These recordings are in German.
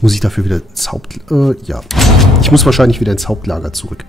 Muss ich dafür wieder ins Haupt... Äh, ja. Ich muss wahrscheinlich wieder ins Hauptlager zurück.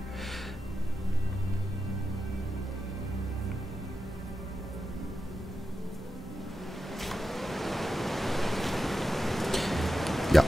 Ja.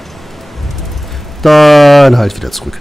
Dann halt wieder zurück.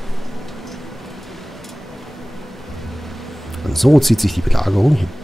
Und so zieht sich die Belagerung hin.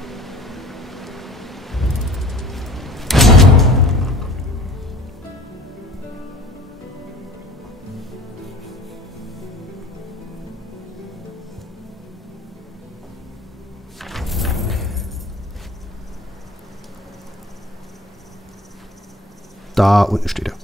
Da unten steht er.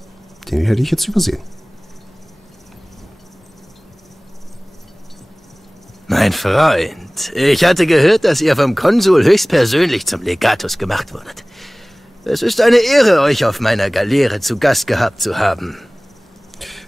Den hätte ich jetzt übersehen. Mein Freund, ich hatte gehört, dass ihr vom Konsul höchstpersönlich zum Legatus gemacht wurdet. Es ist eine Ehre, euch auf meiner Galeere zu Gast gehabt zu haben.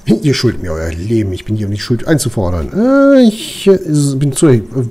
Ihr schuldet mir euer Leben. Ich bin hier, um die Schuld einzufordern. Äh, ich äh, bin zu euch. Äh,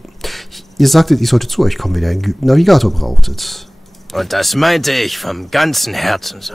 ihr sagtet, ich sollte zu euch kommen, wenn ihr einen geübten Navigator brauchtet. Und das meinte ich vom ganzen Herzen so.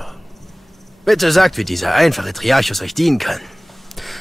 Bitte sagt, wie dieser einfache Triarchus euch dienen kann.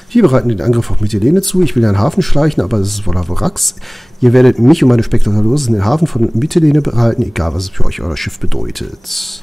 Wir bereiten den Angriff auf Mytilene zu. Ich will den Hafen schleichen, aber es ist Volavorax. Ihr werdet mich und meine Spektakulose in den Hafen von Mytilene behalten, egal was es für euch euer Schiff bedeutet.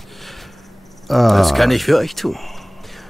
Ah. Das kann ich für euch tun.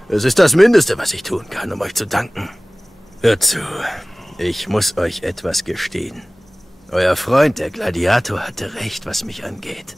Es ist das Mindeste, was ich tun kann, um euch zu danken. Hört zu, ich muss euch etwas gestehen. Euer Freund, der Gladiator, hatte recht, was mich angeht.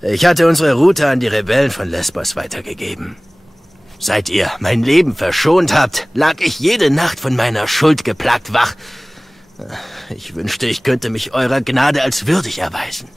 Ich hatte unsere Route an die Rebellen von Lesbos weitergegeben. Seit ihr mein Leben verschont habt, lag ich jede Nacht von meiner Schuld geplagt wach. Ich wünschte, ich könnte mich eurer Gnade als würdig erweisen.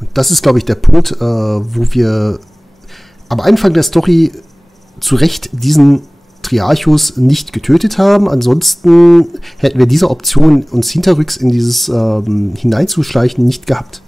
Und das ist, glaube ich, der Punkt, äh, wo wir am Anfang der Story zu Recht diesen Triarchus nicht getötet haben. Ansonsten hätten wir diese Option, uns hinterrücks in dieses ähm, hineinzuschleichen, nicht gehabt.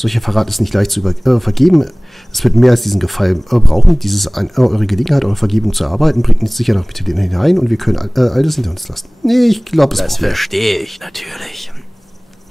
Solcher Verrat ist nicht leicht zu äh, vergeben. Es wird mehr als diesen Gefallen äh, brauchen. Dieses, äh, eure Gelegenheit, eure Vergebung zu erarbeiten, bringt uns sicher noch mit hinein und wir können äh, alles hinter uns lassen. Nee, ich glaube, es Das verstehe ich natürlich.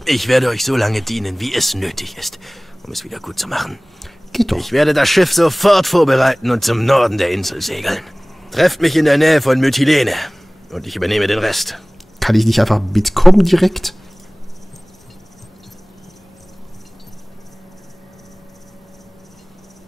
Ich werde euch so lange dienen, wie es nötig ist, um es wieder gut zu machen. Geht doch. Ich werde das Schiff sofort vorbereiten und zum Norden der Insel segeln. Trefft mich in der Nähe von Mytilene und ich übernehme den Rest. Kann ich nicht einfach mitkommen direkt?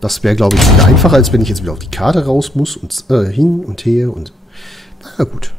Das wäre, glaube ich, viel einfacher, als wenn ich jetzt wieder auf die Karte raus muss und äh, hin und her und... Na gut.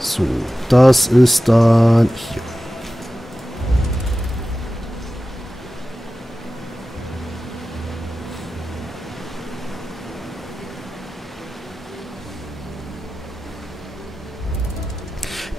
So, das ist dann hier.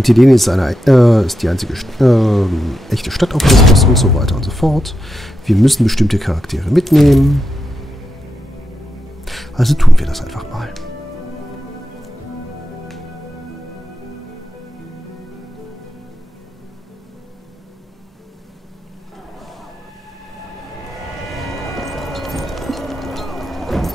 Mytilene ist, eine, äh, ist die einzige äh, echte Stadt auf Lesbos und so weiter und so fort. Wir müssen bestimmte Charaktere mitnehmen. Also tun wir das einfach mal.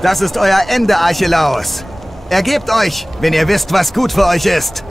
Das ist euer Ende, Archelaus. Ergebt euch, wenn ihr wisst, was gut für euch ist.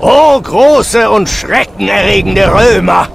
O große und schreckenerregende Römer!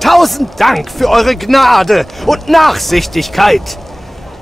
Tausend Dank für eure Gnade und Nachsichtigkeit.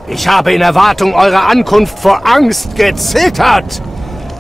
Ich habe in Erwartung eurer Ankunft vor Angst gezittert.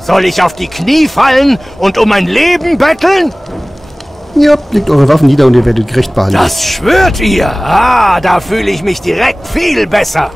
Soll ich auf die Knie fallen und um mein Leben betteln? Ja, legt eure Waffen nieder und ihr werdet gerecht behandelt. Das schwört ihr? Ah, da fühle ich mich direkt viel besser.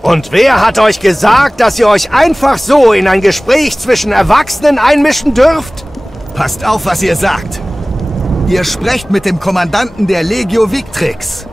Und wer hat euch gesagt, dass ihr euch einfach so in ein Gespräch zwischen Erwachsenen einmischen dürft? Passt auf, was ihr sagt. Ihr sprecht mit dem Kommandanten der Legio Victrix.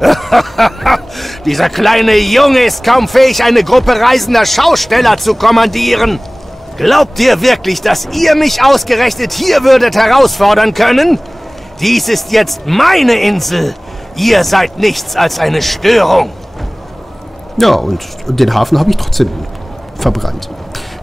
Dieser kleine Junge ist kaum fähig, eine Gruppe reisender Schausteller zu kommandieren. Glaubt ihr wirklich, dass ihr mich ausgerechnet hier würdet herausfordern können? Dies ist jetzt meine Insel. Ihr seid nichts als eine Störung. Ja, und den Hafen habe ich trotzdem verbrannt.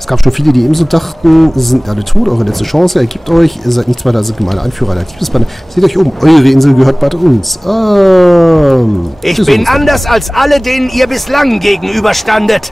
Es gab schon viele, die ebenso dachten, sie sind alle tot, eure letzte Chance, ergibt euch, ihr seid nichts weiter als gemeine Anführer einer Diebesbande. Seht euch um, eure Insel gehört bald uns. Ähm, ich bin anders als alle, denen ihr bislang gegenüberstandet.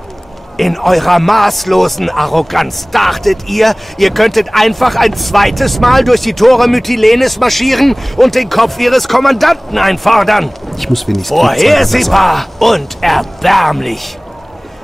In eurer maßlosen Arroganz dachtet ihr, ihr könntet einfach ein zweites Mal durch die Tore Mytilenes marschieren und den Kopf ihres Kommandanten einfordern. Ich muss wenigstens... Vorhersehbar und erbärmlich.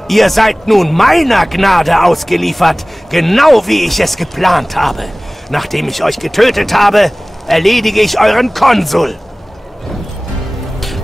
Ihr seid nun meiner Gnade ausgeliefert, genau wie ich es geplant habe. Nachdem ich euch getötet habe, erledige ich euren Konsul.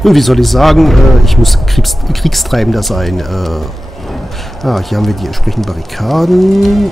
Nun, wie soll ich sagen, äh, ich muss Kriegs Kriegstreibender sein. Äh, ah, hier haben wir die entsprechenden Barrikaden.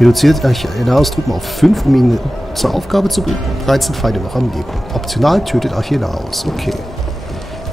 Reduziert Archelaus-Truppen auf 5, um ihn zur Aufgabe zu bringen. 13 Feinde noch am Leben. Optional tötet Archelaus. Okay.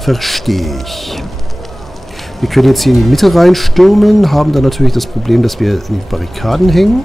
Verstehe ich. Wir können jetzt hier in die Mitte reinstürmen, haben dann natürlich das Problem, dass wir in die Barrikaden hängen.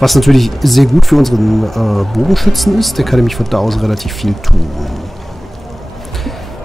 Was natürlich sehr gut für unseren äh, Bogenschützen ist. Der kann nämlich von da aus relativ viel tun.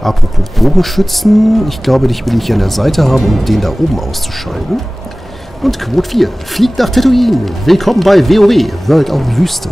Apropos Bogenschützen. Ich glaube, dich will ich hier an der Seite haben, um den da oben auszuschalten. Und Quote 4. Fliegt nach Tatooine. Willkommen bei WoW. World of Wüste.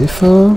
Ein Helfer.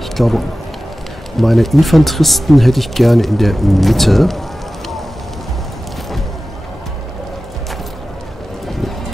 Ich glaube, meine Infanteristen hätte ich gerne in der Mitte.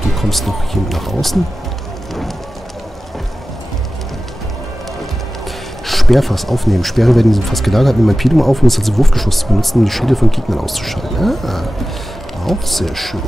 Du kommst noch hier nach außen. Sperrfass aufnehmen. Sperre werden in diesem Fass gelagert. Nimm ein Pilum auf, um es als Wurfgeschoss zu benutzen, um die Schilde von Gegnern auszuschalten. Ah, auch sehr schön.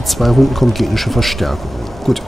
In zwei Runden kommt gegnerische Verstärkung. Gut.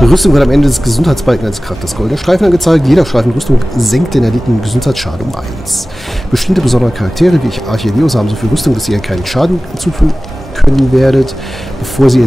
Rüstung wird am Ende des Gesundheitsbalken als Charakter Goldene Streifen angezeigt. Jeder Streifen Rüstung senkt den erlittenen Gesundheitsschaden um 1. Bestimmte besondere Charaktere wie ich Archelios haben so viel Rüstung, dass ihr keinen Schaden zufügen können werdet, bevor, sie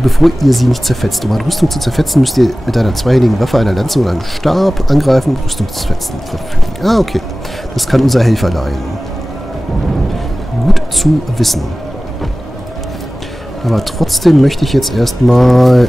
bevor ihr sie nicht zerfetzt. Um eine Rüstung zu zerfetzen, müsst ihr mit einer zweihändigen Waffe, einer Lanze oder einem Stab angreifen, Rüstung zu zerfetzen. Ah, okay. Das kann unser Helfer leihen. Gut zu wissen. Aber trotzdem möchte ich jetzt erstmal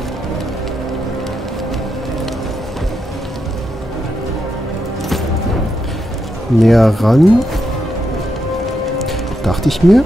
näher ran. Dachte ich mir.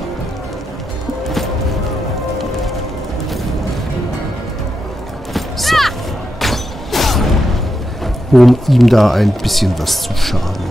So. Um ihm da ein bisschen was zu schaden.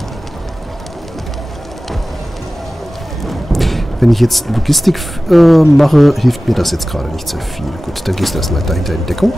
Wenn ich jetzt Logistik äh, mache, hilft mir das jetzt gerade nicht sehr viel. Gut, dann gehst du erstmal dahinter in Deckung.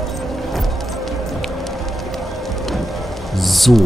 So.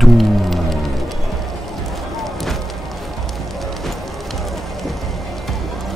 Du.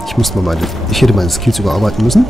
Ich muss mal meine... Ich hätte meine Skills überarbeiten müssen.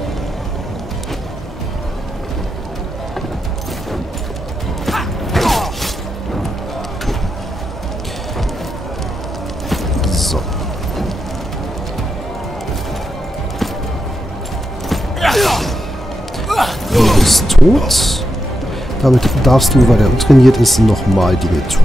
Damit darfst du, weil er untrainiert ist, nochmal Dinge tun.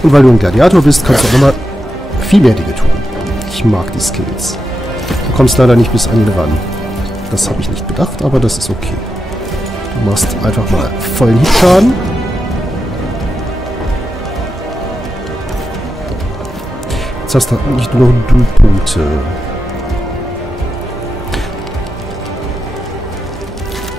Und weil du ein Gladiator bist, kannst du auch nochmal viel mehr Dinge tun. Ich mag die Skills. Du kommst leider nicht bis an ihn ran. Das habe ich nicht bedacht, aber das ist okay. Du machst einfach mal vollen Hiebschaden. Jetzt hast du nicht nur noch Du-Punkte.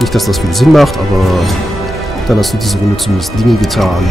Nicht, dass das viel Sinn macht, aber dann hast du diese Runde zumindest Dinge getan.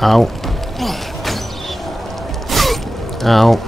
Au. Au.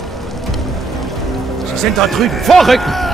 Sie sind dort drüben. Vorrücken!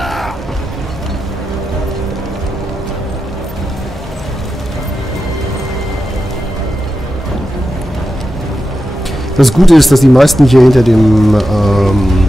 Das Gute ist, dass die meisten hier hinter dem ähm,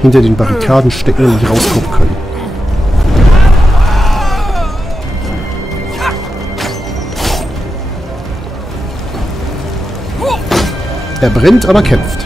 hinter den Barrikaden stecken und nicht rauskommen können. Er brennt, aber kämpft.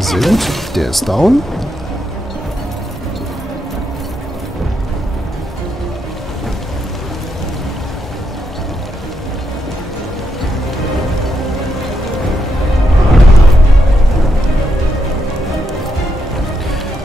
Sehr gut. Der ist down.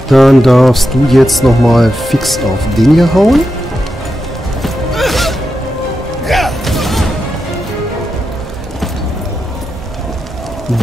Dann darfst du jetzt nochmal fix auf den hier hauen.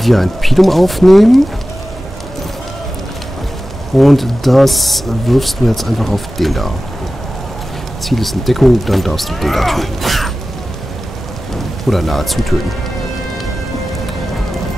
Dir ein Pilum aufnehmen. Und das wirfst du jetzt einfach auf den da. Ziel ist in Deckung, dann darfst du den da töten. Oder nahezu töten.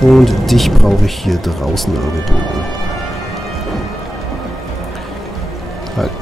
Und dich brauche ich hier draußen irgendwo.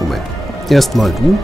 Moment. Erstmal du.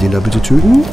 Den da bitte töten.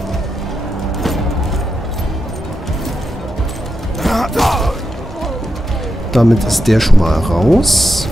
Damit ist der schon mal raus.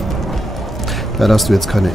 Da hast du jetzt keine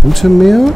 Punkte mehr.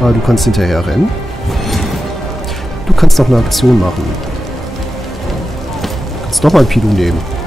Aber du kannst hinterher rennen. Du kannst noch eine Aktion machen. Du kannst noch mal ein Pilu nehmen.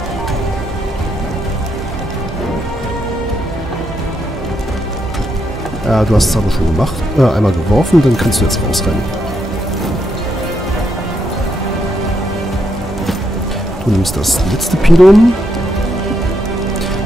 Ja, du hast es aber schon gemacht. Äh, einmal geworfen, dann kannst du jetzt rausrennen. Du nimmst das letzte Pilon.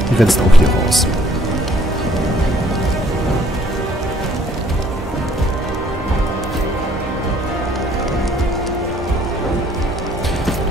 Und rennst auch hier raus.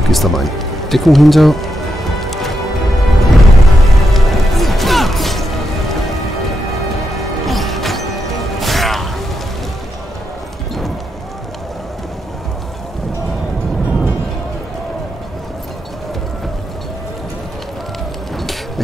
Du gehst da mal in Deckung hinter.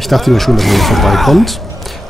Ich dachte mir schon, dass er vorbeikommt.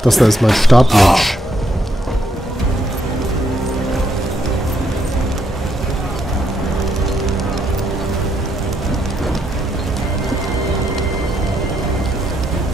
Das da ist mein Stabmensch.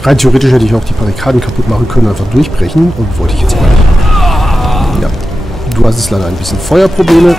Rein theoretisch hätte ich auch die Barrikaden kaputt machen können, einfach durchbrechen. Und wollte ich jetzt aber nicht. Ja. Du hast es leider ein bisschen Feuerprobleme.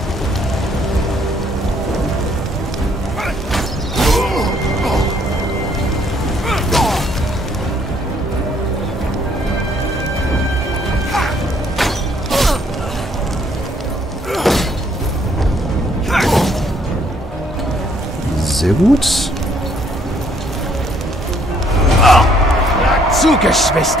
Zu, Geschwister!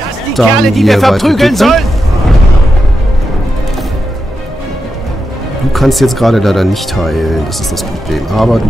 Das sind die Dann Kerle, die wir hier verprügeln weiter sollen! Du kannst jetzt gerade leider nicht heilen. Das ist das Problem. Aber du...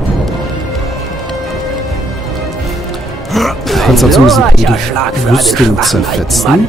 Du kannst dazu diese Glorreicher Schlag für einen Rüstung zerfetzen.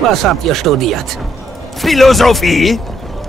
Was habt ihr studiert? Philosophie?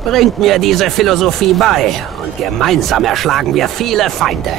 Bringt mir diese Philosophie bei und gemeinsam erschlagen wir viele Feinde.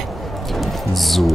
So.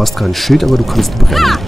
Du hast kein Schild, aber du kannst brennen.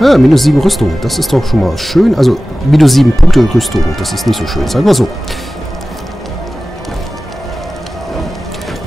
Ah, minus 7 Rüstung. Das ist doch schon mal schön. Also, minus 7 Punkte Rüstung. Das ist nicht so schön. Sagen wir so.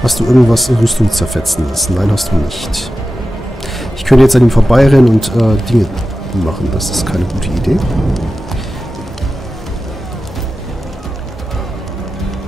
Hast du irgendwas Rüstung zerfetzendes? Nein, hast du nicht. Ich könnte jetzt an ihm vorbeirennen und äh, Dinge machen. Das ist keine gute Idee.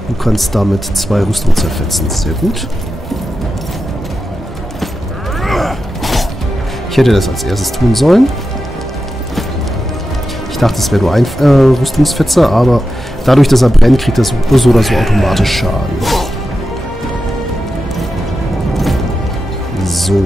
Du kannst damit zwei Rüstung zerfetzen. Sehr gut. Hätte das als erstes tun sollen. Ich dachte, es wäre nur ein äh, Rüstungsfetzer, aber dadurch, dass er brennt, kriegt er so oder so automatisch Schaden. So.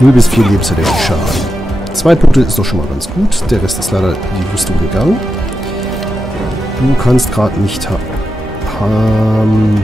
0 bis 4 Lebensenergie Schaden. Zwei Punkte ist doch schon mal ganz gut. Der Rest ist leider die Rüstung gegangen. Du kannst gerade nicht ha haben.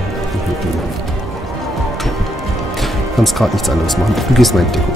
Kannst gerade nichts anderes machen. Du gehst mal in Deckung.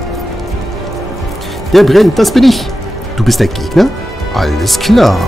Der brennt, das bin ich. Du bist der Gegner? Alles klar.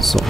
So.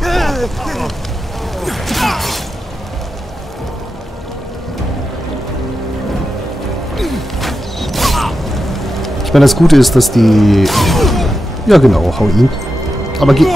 Ich meine, das Gute ist, dass die... Ja, genau, hau ihn. Aber geht...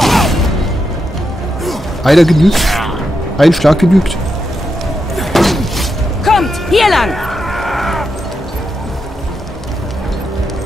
Einer genügt. Ein Schlag genügt. Kommt, hier lang!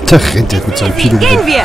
Da rennt er mit seinem Pilo. Gehen wir!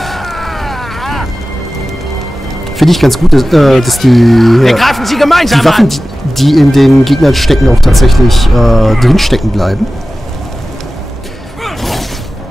Finde ich ganz gut, dass, äh, dass die, Wir ja, greifen sie gemeinsam die Waffen, die, die in den Gegnern stecken, auch tatsächlich äh, drinstecken bleiben.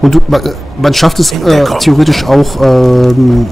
Und du, man, man schafft es äh, theoretisch auch, ähm,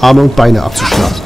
Arme und Beine abzuschlagen.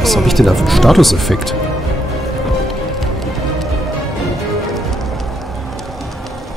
Was habe ich denn da für einen Statuseffekt?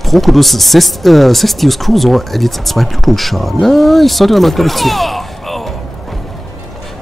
Proculus Sest, äh, Sestius Cursor erlitt zwei Blutungsschaden. Na, ich sollte da mal, glaube ich, zu...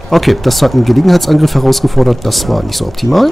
Okay, das hat einen Gelegenheitsangriff herausgefordert. Das war nicht so optimal.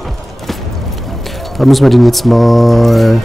Da müssen wir den jetzt mal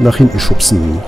nach hinten schubsen.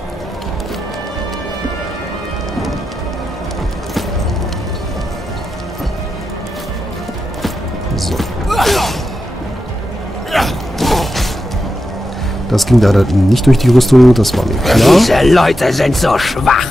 Das ging leider nicht durch die Rüstung, das war mir klar. Diese Leute sind so schwach.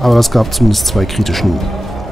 Aber das gab zumindest zwei kritischen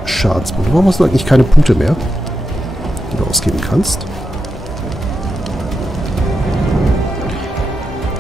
Schadenspunkte. Warum hast du eigentlich keine Punkte mehr, die du ausgeben kannst?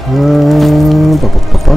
Äh, ba, ba, ba.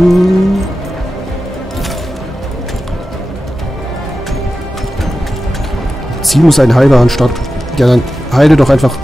Ziel muss ein Heiler anstatt... Ja, dann heile doch einfach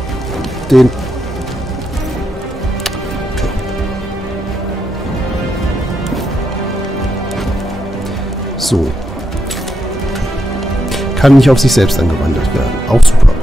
den... So. Kann nicht auf sich selbst angewandt werden. Auch super.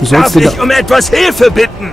Du Darf sollst dir da ich um etwas Hilfe bitten?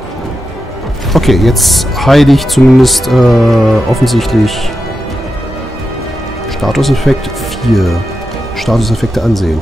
Okay, jetzt heile ich zumindest äh, offensichtlich Statuseffekt 4. Statuseffekte ansehen.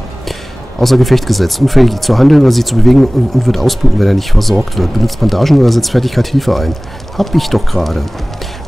Außer Gefecht gesetzt. Unfähig zu handeln oder sich zu bewegen und, wird ausbluten, wenn er nicht versorgt wird. Benutzt Bandagen oder setzt Fertigkeit Hilfe ein. Hab ich doch gerade.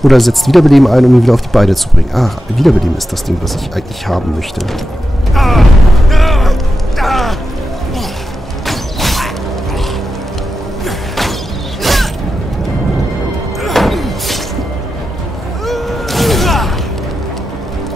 Oder setzt Wiederbeleben ein, um ihn wieder auf die Beine zu bringen. Ach, Wiederbeleben ist das Ding, was ich eigentlich haben möchte.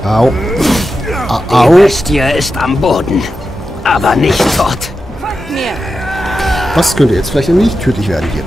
Au. A Die Au. Bestie ist am Boden, aber nicht tot. Das könnte jetzt vielleicht wenig tödlich werden hier.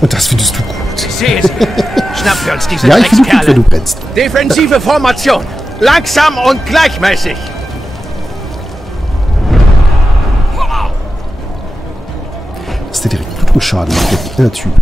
Und das findest du gut. Ich sehe sie. Schnappen wir uns diese Ja, ich finde gut, wenn du brennst. Defensive Formation. Langsam und gleichmäßig. Dass der direkt Blutungsschaden macht, der Gegner-Typ.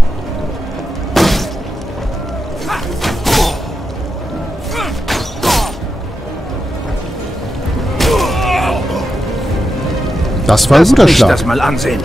Das war ein guter Schlag. das mal ansehen.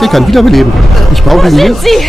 Der kann wiederbeleben. Ich brauche ihn. Sie!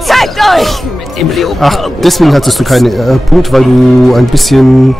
Zeigt euch! Mit dem Ach, deswegen hattest du keinen äh, Punkt, weil du ein bisschen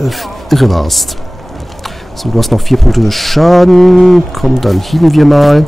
äh, irre warst. So, du hast noch vier Punkte Schaden. Komm, dann hieben wir mal.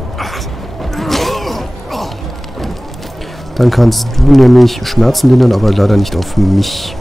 Dann kannst du nämlich Schmerzen lindern, aber leider nicht auf mich.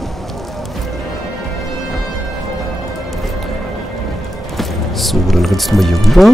Rennst du mal hier rüber.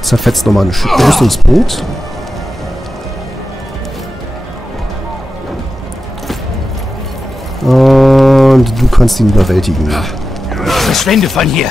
Zerfetzt nochmal einen Sch- Rüstungspunkt. Und du kannst ihn überwältigen. Verschwinde von hier.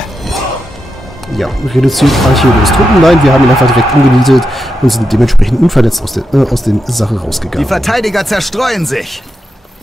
Ja, reduziert Archäolus Truppen. Nein, wir haben ihn einfach direkt umgenietet und sind dementsprechend unverletzt aus der, äh, aus den Sache Die rausgegangen. Verteidiger zerstreuen sich.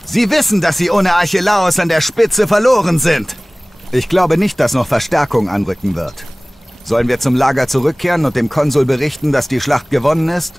Sie wissen, dass sie ohne Archelaos an der Spitze verloren sind. Ich glaube nicht, dass noch Verstärkung anrücken wird. Sollen wir zum Lager zurückkehren und dem Konsul berichten, dass die Schlacht gewonnen ist?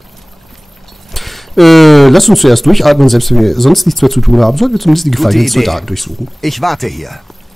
Äh, lass uns zuerst durchatmen, selbst wenn wir sonst nichts mehr zu tun haben, sollten wir zumindest die gefallenen. Soldaten durchsuchen. Ich warte hier.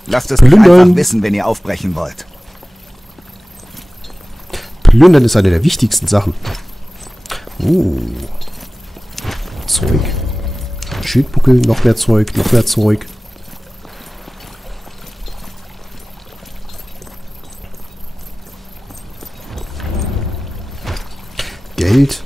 Lasst es mich Plündern. einfach wissen, wenn ihr aufbrechen wollt. Plündern ist eine der wichtigsten Sachen. Oh. Zeug. Schildbuckel, noch mehr Zeug, noch mehr Zeug. Geld,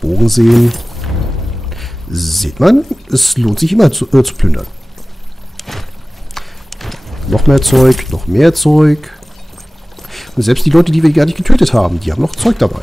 Bogensehen. Sieht man, es lohnt sich immer zu, äh, zu plündern. Noch mehr Zeug, noch mehr Zeug. Und selbst die Leute, die wir gar nicht getötet haben, die haben noch Zeug dabei.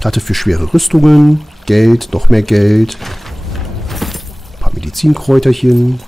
Platte für schwere Rüstungen, Geld, noch mehr Geld. paar Medizinkräuterchen.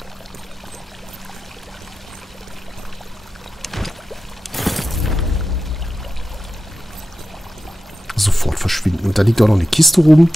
Und da liegt auch noch eine Kiste rum.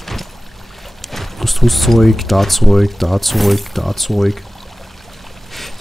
Rüstungszeug, da Zeug, da Zeug, da Zeug.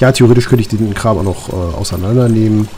Ja, theoretisch könnte ich den Kram auch noch äh, auseinandernehmen.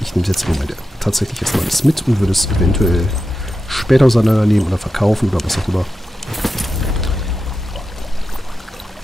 Ich nehme es jetzt im Moment tatsächlich erstmal alles mit und würde es eventuell später auseinandernehmen oder verkaufen oder was auch immer.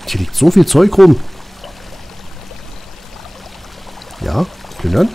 Hier liegt so viel Zeug rum. Ja, plündern.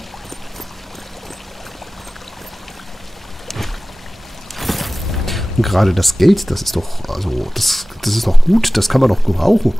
Und gerade das Geld, das ist doch, also, das, das ist doch gut, das kann man doch gebrauchen.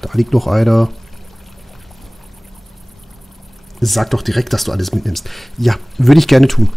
Da liegt noch einer. Sag doch direkt, dass du alles mitnimmst. Ja, würde ich gerne tun.